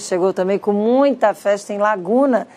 Chegou também com muita festa em Laguna.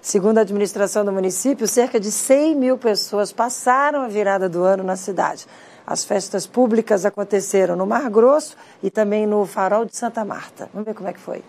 Segundo a administração do município, cerca de 100 mil pessoas passaram a virada do ano na cidade. As festas públicas aconteceram no Mar Grosso e também no Farol de Santa Marta. Vamos ver como é que foi.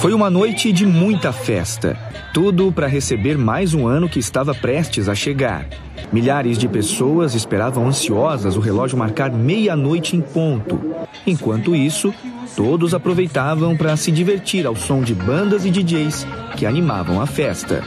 Foi uma noite de muita festa. Tudo para receber mais um ano que estava prestes a chegar. Milhares de pessoas esperavam ansiosas o relógio marcar meia-noite em ponto. Enquanto isso, todos aproveitavam para se divertir ao som de bandas e DJs que animavam a festa.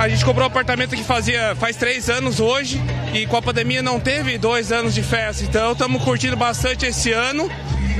A gente comprou um apartamento que fazia faz três anos hoje e com a pandemia não teve dois anos de festa. Então estamos curtindo bastante esse ano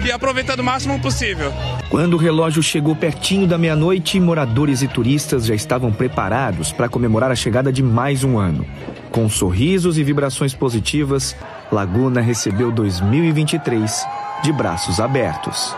e aproveitando o máximo possível. Quando o relógio chegou pertinho da meia-noite, moradores e turistas já estavam preparados para comemorar a chegada de mais um ano. Com sorrisos e vibrações positivas, Laguna recebeu 2023 de braços abertos.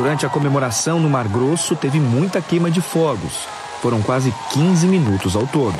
Durante a comemoração no Mar Grosso, teve muita queima de fogos. Foram quase 15 minutos ao todo.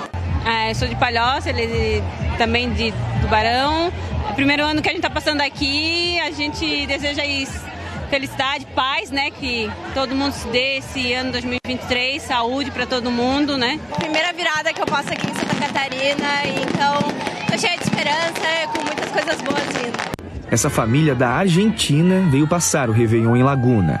É, sou de Palhoça, ele também de Tubarão. É primeiro ano que a gente está passando aqui, a gente deseja isso. Felicidade, paz, né? Que todo mundo se dê esse ano 2023, saúde para todo mundo, né? Primeira virada que eu passo aqui em Santa Catarina, então tô cheia de esperança, com muitas coisas boas vindo. Essa família da Argentina veio passar o Réveillon em Laguna.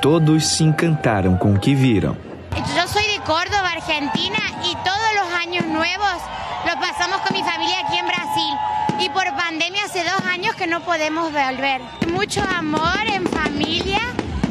Todos se encantaram com o que viram. Eu sou de Córdoba, Argentina, e todos os anos novos los passamos com minha família aqui em Brasil. E por pandemia, hace dois anos que não podemos volver. Muito amor em família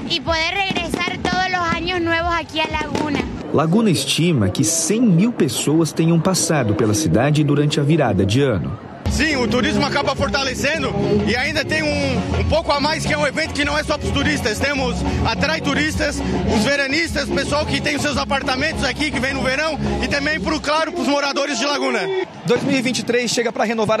e poder regressar todos os anos novos aqui a Laguna. Laguna estima que 100 mil pessoas tenham passado pela cidade durante a virada de ano. Sim, o turismo acaba fortalecendo e ainda tem um, um pouco a mais que é um evento que não é só para os turistas. Temos, atrai turistas, os veranistas, pessoal que tem os seus apartamentos aqui, que vem no verão e também, pro, claro, para os moradores de Laguna. 2023 chega para renovar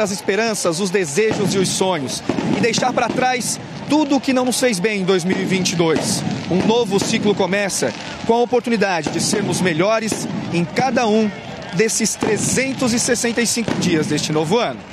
as esperanças, os desejos e os sonhos e deixar para trás tudo o que não nos fez bem em 2022. Um novo ciclo começa com a oportunidade de sermos melhores em cada um desses 365 dias deste novo ano.